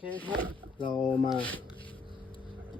เคครับเรามา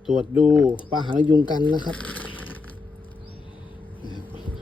ตรวจดูปลาหางนกยุงกันนะครับ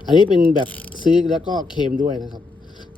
อันนี้เป็นแบบซื้อแล้วก็เค็มด้วยนะครับ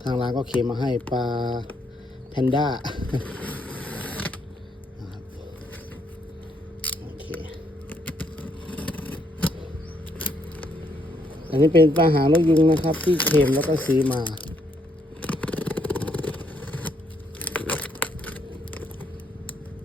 ทางร้านก็เค็มมาให้ปลาแพนด้าอันนี้เป็นปลาหางนกยุงนะครับ ที่เค็มแล้วก็ซื้อมา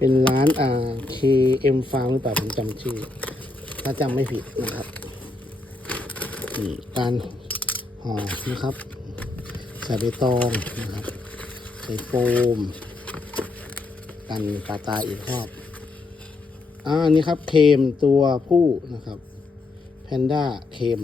เป็นร้านอ่า KM Farm หรือเปล่าผมจำชื่อ ถ้าจำไม่ผิดนะครับการห่อนะครับใส่ใบตองนะครับใส่โฟมกันปลาตายอีกรอบอ่านี่ครับเคมตัวผู้นะครับแพนด้าเคม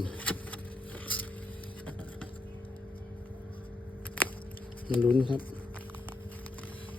มันลุ้นครับ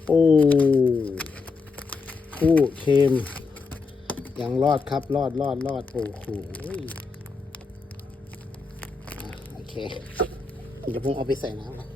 โอ้ คู่เคมยังรอดครับรอดรอดรอดโอ้โหโอเคเดี๋ยวผมเอาไปใส่น้ำก่อน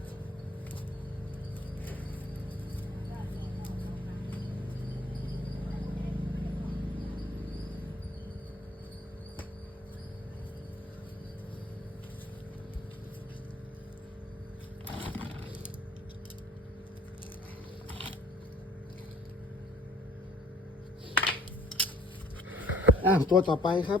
อะตัวต่อไปครับ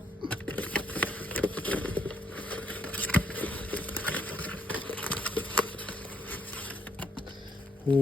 หู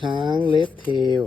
ช้างเลดเทล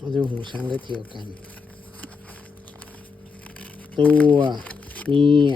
มาดูหูช้างเลดเทลกัน ตัวเมีย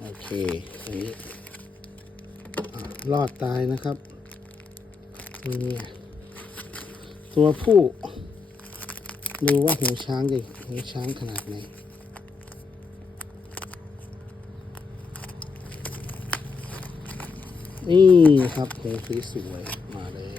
โอเคอันนี้รอดตายนะครับเมีย ตัวผู้ ดูว่าหูช้างดิหูช้างขนาดไหนนี่ครับหูสวยๆมาเลย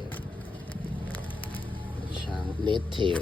ช้างเลดเทล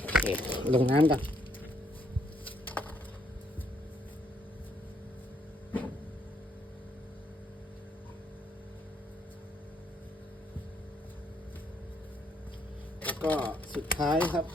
โอเคลงน้ำกัน ก็สุดท้ายครับ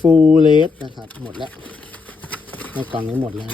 ฟูลเลสนะครับ หมดแล้ว ในกล่องนี้หมดแล้ว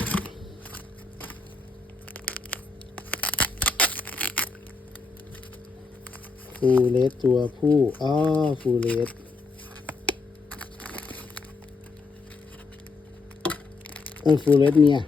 ฟูลเลสตัวผู้อ๋อฟูลเลสเออฟูลเลสเมีย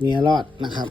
เมียรอดนะครับ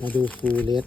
มาดูฟูลเลส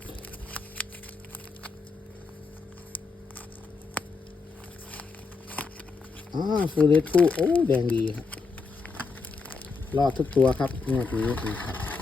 อ่าฟูเลสฟูโอ้ แดงดีครับ รอดทุกตัวครับงวดนี้นะครับ